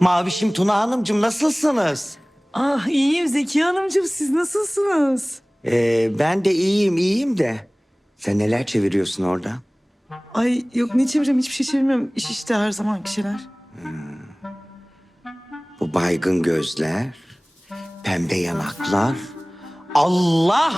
Mavişim Tuna Hanımcığım nasılsınız? Ah iyiyim Zeki Hanımcığım siz nasılsınız? Ee, ben de iyiyim iyiyim de. Sen neler çeviriyorsun orada? Ay yok ne çevireyim hiçbir şey çevirmiyorum. İş işte her zamanki şeyler. Bu baygın gözler, pembe yanaklar. Allah!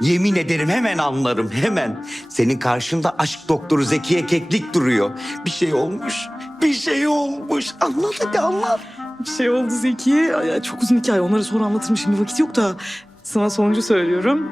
Yemin ederim hemen anlarım hemen. Senin karşında aşk doktoru Zekiye Keklik duruyor. Bir şey olmuş, bir şey olmuş. Anlat hadi anlat. Bir şey oldu Zeki'ye. Ay, çok uzun hikaye onları sonra anlatırım şimdi vakit yok da. Sana sonucu söylüyorum.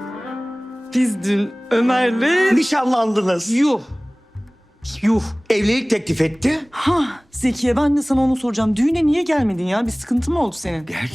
Biz dün Ömer'le... Nişanlandınız. Yuh. Yuh. Evlilik teklif etti. Ha Zekiye ben de sana onu soracağım. Düğüne niye gelmedin ya? Bir sıkıntı mı oldu senin? Gel.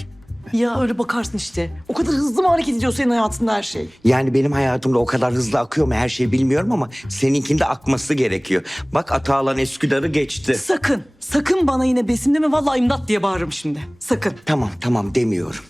Ya öyle bakarsın işte. O kadar hızlı mı hareket ediyor senin hayatında her şey? Yani benim hayatımda o kadar hızlı akıyor mu her şeyi bilmiyorum ama seninkinde akması gerekiyor. Bak Atalan Üsküdar'ı geçti. Sakın, sakın bana yine besim deme. Vallahi imdat diye bağırırım şimdi. Sakın. Tamam tamam demiyorum.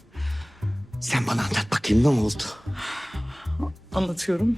Sen bana anlat bakayım ne oldu? Anlatıyorum.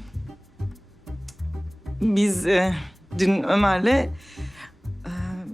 Biz e, dün Ömer'le e,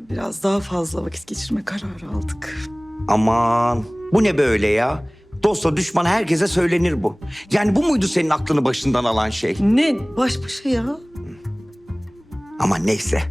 biraz daha fazla vakit geçirme kararı aldık. Aman bu ne böyle ya? Dosta düşman herkese söylenir bu. Yani bu muydu senin aklını başından alan şey? Ne baş başa ya? Ama neyse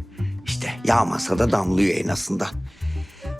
işte yağmasa da damlıyor en azından.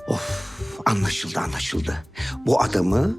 Of anlaşıldı anlaşıldı. Bu adamı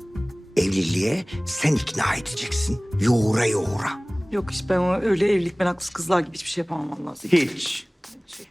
evliliğe sen ikna edeceksin. Yoğura yoğura. Yok işte ben öyle evlilik meraklısı kızlar gibi hiçbir şey yapamam vallahi. Hiç.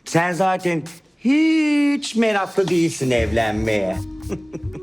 Sen zaten hiç meraklı değilsin evlenmeye.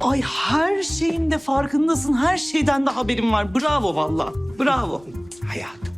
Ay her şeyin de farkındasın. Her şeyden de haberim var. Bravo vallahi. Bravo. Hayatım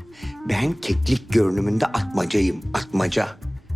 ben keklik görünümünde atmacayım atmaca.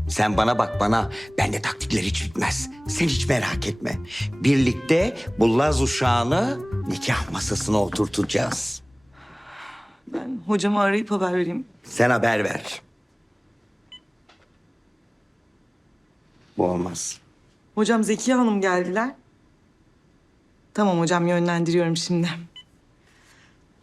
Sen bana bak bana. Bende taktikler hiç bitmez. Sen hiç merak etme. Birlikte bu Laz uşağını nikah masasına oturtacağız. Ben hocamı arayıp haber vereyim. Sen haber ver. Bu olmaz. Hocam Zekiye Hanım geldiler. Tamam hocam yönlendiriyorum şimdi.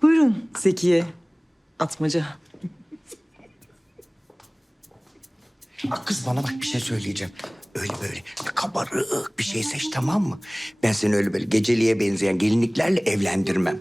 Buyurun Zekiye. Atmaca. Bak kız bana bak bir şey söyleyeceğim. Öyle böyle kabarık bir şey seç tamam mı? Ben seni öyle böyle geceliğe benzeyen gelinliklerle evlendirmem.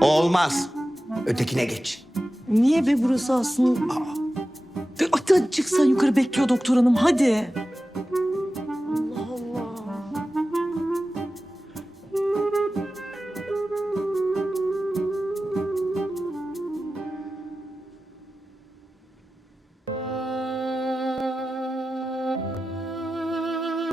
Olmaz. Ötekine geç. Niye be burası aslında? Aa. Hadi çıksan yukarı bekliyor doktor hanım hadi.